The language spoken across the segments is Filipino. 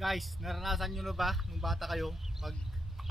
Guys, naranasan nyo na ba nung bata kayo pag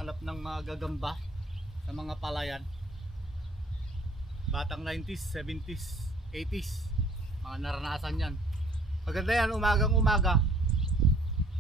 hanap ng mga gagamba sa mga palayan? Batang 90s, 70s, 80s, mga naranasan yan. Maganda yan, umagang umaga.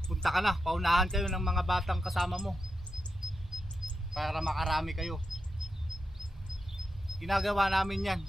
Punta ka na, paunahan kayo ng mga batang kasama mo. Para makarami kayo. Ginagawa namin yan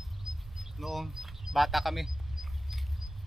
noong bata kami.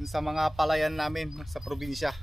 Sa mga palayan namin sa probinsya.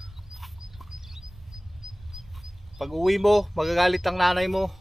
Pag uwi mo, magagalit ang nanay mo.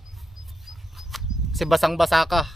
Kasi basang basa ka.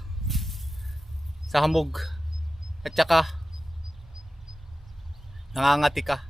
Sa hamog. At saka, nangangati ka.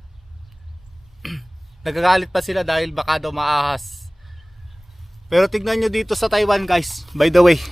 Nagagalit pa sila dahil baka daw maahas. Pero tignan nyo dito sa Taiwan guys, by the way.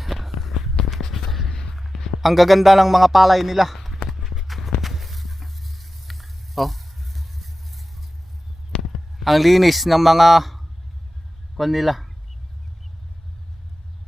Ang gaganda ng mga palay nila. Oh. Ang linis ng mga kwan nila.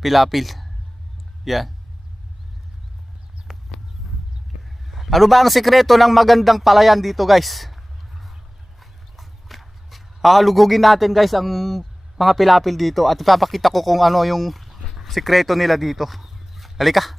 Pilapil. Yan. Ano ba ang sikreto ng magandang palayan dito guys? Hahalugugin natin guys ang mga pilapil dito at ipapakita ko kung ano yung sikreto nila dito. Halika.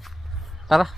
Tara.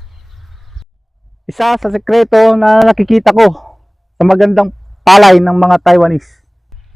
Isa sa sikreto na nakikita ko sa magandang palay ng mga Taiwanese.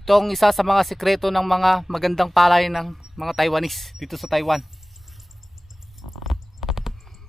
Ito ang isa sa mga sikreto ng mga magandang palay ng mga Taiwanese dito sa Taiwan.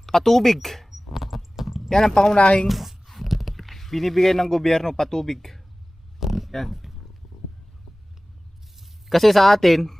Patubig. Yan ang pangunahing binibigay ng gobyerno, patubig. Yan. Kasi sa atin,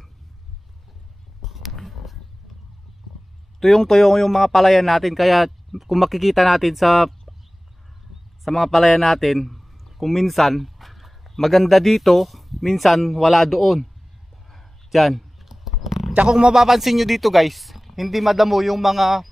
tuyong-tuyong yung mga palayan natin kaya kung makikita natin sa sa mga palayan natin kung minsan maganda dito minsan wala doon. Diyan. Tsaka kung mapapansin nyo dito guys hindi madamo yung mga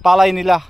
palay nila.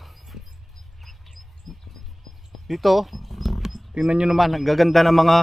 Dito tingnan nyo naman ang gaganda ng mga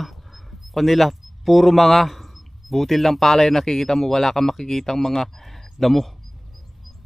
kanila puro mga butil ng palay na nakikita mo wala kang makikitang mga damo.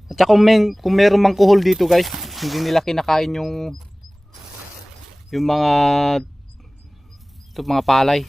At saka kung, may, kung meron mang kuhol dito guys, hindi nila kinakain yung yung mga ito mga palay.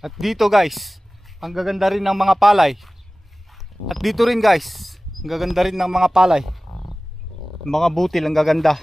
At dito guys, ang gaganda rin ng mga palay. At dito rin guys, ang gaganda rin ng mga palay. Ang mga butil ang gaganda.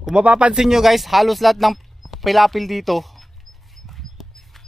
Kung mapapansin nyo guys, halos lahat ng pilapil dito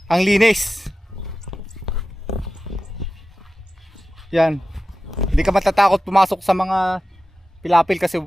ang linis. Yan. Hindi ka matatakot pumasok sa mga pilapil kasi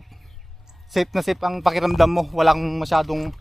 safe na safe ang pakiramdam mo. Walang masyadong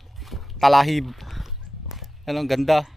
talahib. Ang ganda.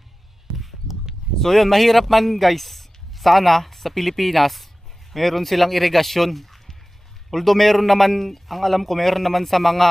So yun, mahirap man guys. Sana sa Pilipinas, meron silang irigasyon. Although meron naman, ang alam ko meron naman sa mga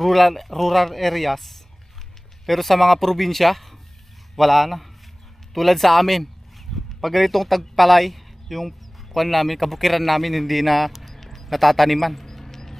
rural, rural areas. Pero sa mga probinsya, wala na. Tulad sa amin. Pag ganitong tagpalay, yung kuan namin, kabukiran namin hindi na natataniman.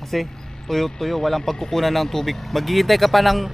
Kasi tuyo-tuyo, walang pagkukunan ng tubig. Maghihintay ka pa ng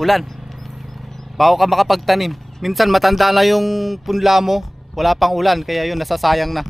ulan. Bago ka makapagtanim. Minsan matanda na yung punla mo, wala pang ulan, kaya yun nasasayang na.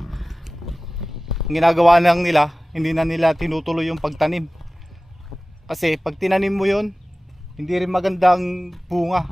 Ang ginagawa lang nila, hindi na nila tinutuloy yung pagtanim. Kasi pag tinanim mo yun, hindi rin magandang bunga.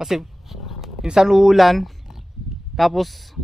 Kasi minsan uulan, tapos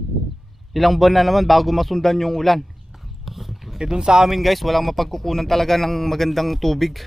ilang buwan na naman bago masundan yung ulan eh dun sa amin guys walang mapagkukunan talaga ng magandang tubig.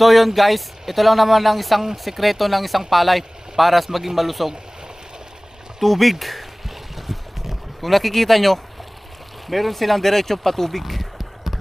So yun guys ito lang naman ang isang sekreto ng isang palay para maging malusog tubig. Kung nakikita nyo meron silang diretsyo patubig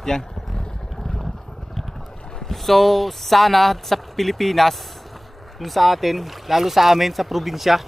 yan. So sana sa Pilipinas dun sa atin lalo sa amin sa probinsya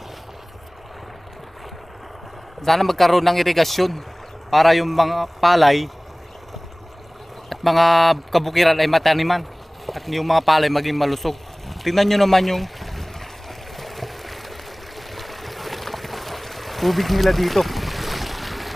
sana magkaroon ng irigasyon para yung mga palay at mga kabukiran ay mataniman at yung mga palay maging malusog. Tingnan nyo naman yung tubig nila dito.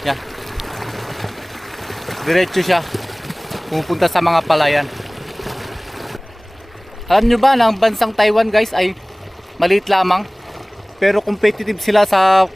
Yan. Diretso siya. Pupunta sa mga palayan. Alam nyo ba na ang bansang Taiwan guys ay maliit lamang? Pero competitive sila sa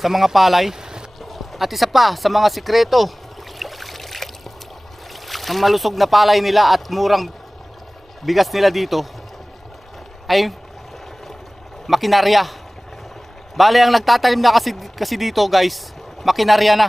sa mga palay at isa pa sa mga sikreto ng malusog na palay nila at murang bigas nila dito ay makinarya. Bale ang nagtatanim na kasi kasi dito guys, makinarya na.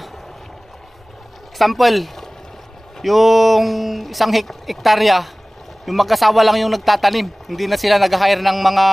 Example, yung isang hek- hektarya, yung mag-asawa lang yung nagtatanim. Hindi na sila nag-hire ng mga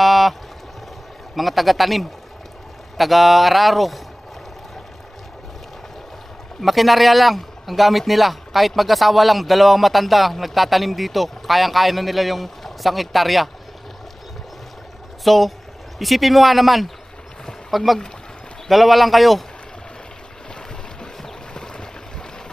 mga taga-tanim, taga-araro. Makinarya lang ang gamit nila. Kahit mag-asawa lang, dalawang matanda nagtatanim dito. Kayang-kaya na nila yung isang hektarya. So, isipin mo nga naman, pag mag dalawa lang kayo,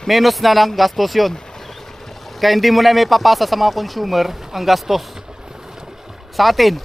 menos na ng gastos yun. Kaya hindi mo na may papasa sa mga consumer ang gastos. Sa atin,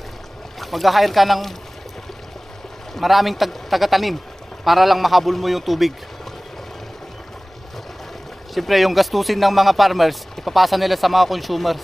mag-hire ka ng maraming tag taga-tanim para lang mahabol mo yung tubig. Siyempre, yung gastusin ng mga farmers, ipapasa nila sa mga consumers.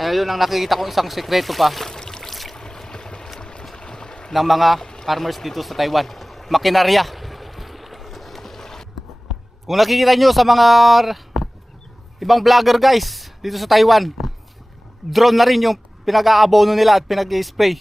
Kaya yun ang nakikita kong isang sekreto pa ng mga farmers dito sa Taiwan. Makinarya. Kung nakikita nyo sa mga ibang vlogger guys dito sa Taiwan, drone na rin yung pinag-aabono nila at pinag-spray.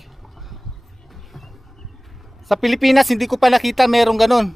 Sa Pilipinas, hindi ko pa nakita merong ganun.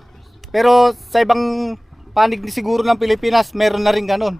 Pero sa ibang panig ni siguro ng Pilipinas, meron na rin ganun.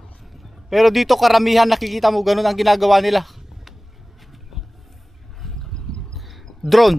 Pero dito karamihan nakikita mo ganun ang ginagawa nila. Drone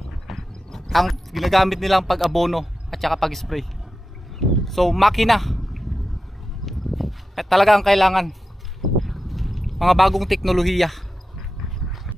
ang ginagamit nilang pag-abono at saka pag-spray. So makina. At talaga ang kailangan mga bagong teknolohiya.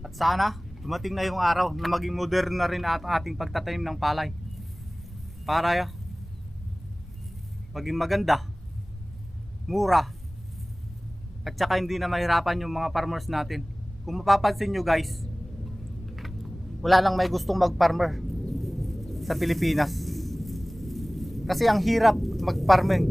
At sana dumating na yung araw na maging modern na rin at ating pagtatanim ng palay. Para maging maganda, mura, at saka hindi na mahirapan yung mga farmers natin. Kung mapapansin nyo guys, wala nang may gustong mag-farmer sa Pilipinas. Kasi ang hirap mag-farming.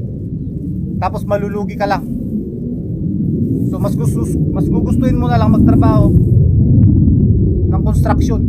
Tapos malulugi ka lang. So mas gusto mas gugustuhin mo na lang magtrabaho ng construction.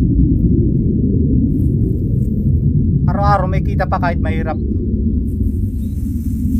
Araw-araw may kita pa kahit mahirap.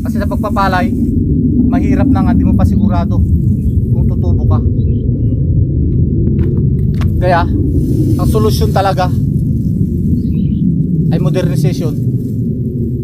Kasi sa pagpapalay, mahirap na nga, di mo pa sigurado kung tutubo ka. Kaya, ang solusyon talaga ay modernization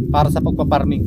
para sa pagpaparming.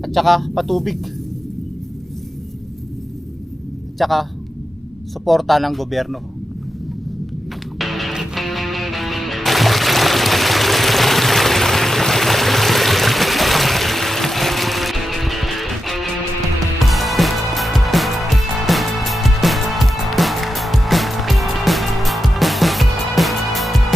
At saka patubig. At saka suporta ng gobyerno.